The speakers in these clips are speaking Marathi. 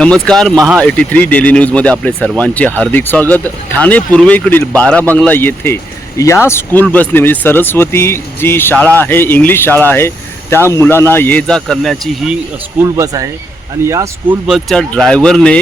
नमस्कार महा एटी थ्री डेली न्यूजमध्ये आपले सर्वांचे हार्दिक स्वागत. ठाणे पूर्वेकडील बारा बंगला येथे या स्कूल बसने म्हणजे सरस्वती जी शाळा आहे इंग्लिश शाळा आहे त्या मुलांना ये जा करण्याची ही स्कूल बस आहे. आणि या स्कूल बसच्या ड्रायव्हरने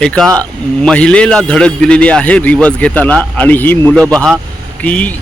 एका महिलेला धडक दिलेली आहे रिवर्स घेताना. आणि ही मुलं पहा की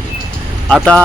आता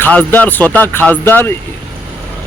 खासदार स्वतः खासदार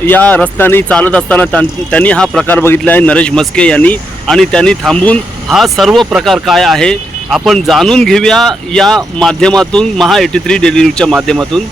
या रस्त्याने चालत असताना त्यांनी हा प्रकार बघितला आहे. नरेश मस्के यांनी. आणि त्यांनी थांबून हा सर्व प्रकार काय आहे आपण जाणून घेऊया या माध्यमातून महा एटी थ्री डेली न्यूजच्या माध्यमातून.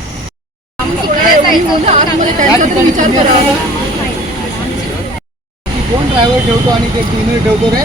कोण ड्रायव्हर ठेवतो आणि ते क्लिनर ठेवतो रे?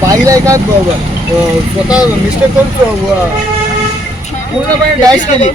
बाईला एका स्वतः मिस्टेक करून पूर्णपणे डॅश केली.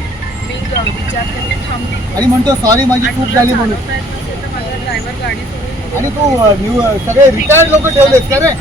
आणि म्हणतो सॉरी माझी चूक झाली म्हणून. आणि तू न्यू सगळे रिटायर्ड लोक ठेवलेत का रे?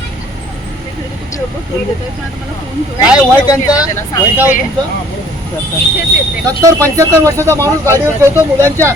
काय वय त्यांचा? वय काय तुमचं? सत्तर पंच्याहत्तर वर्षाचा माणूस गाडीवर ठेवतो मुलांच्या.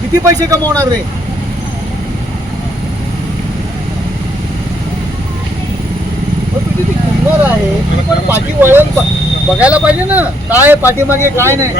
किती पैसे कमवणार रे? तुझी ती किंमत आहे पण पाठी वळून ब- बघायला पाहिजे ना. काय पाठीमागे काय नाही.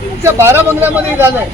तुमच्या बारा बंगल्यामध्ये झालंय.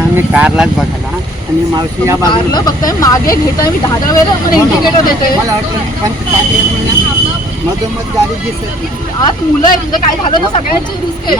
आम्ही कारलाच बघायला. आणि मावशी या बाजूला बघताय मागे घेताय मी दहा दहा वेळेला मला इंडिकेटर देतोय. मला वाटतं पंच पाटील मधोमध गाडी दिसत आत मुलं आहेत म्हणजे काय झालं ना सगळ्यांची रिस्क आहे.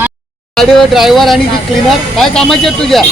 गाडीवर ड्रायव्हर आणि क्लीनर काय कामाचे आहेत तुझ्या?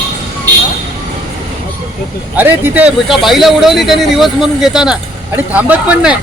अरे तिथे एका बाईला उडवली त्यांनी रिवर्स म्हणून घेताना. आणि थांबत पण नाही.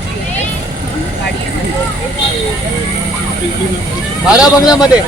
बारा बंगल्यामध्ये.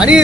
आणि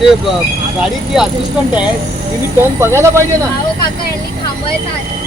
ते ब- गाडीची असिस्टंट आहे तिने टर्न बघायला पाहिजे ना. अहो काका यांनी थांबवायचं आधी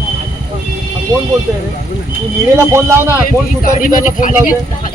हा, कोण बोलतोय रे? तू निळेला फोन लाव ना. कोण सुतार गाडी माझी फोन लावतोय? दहा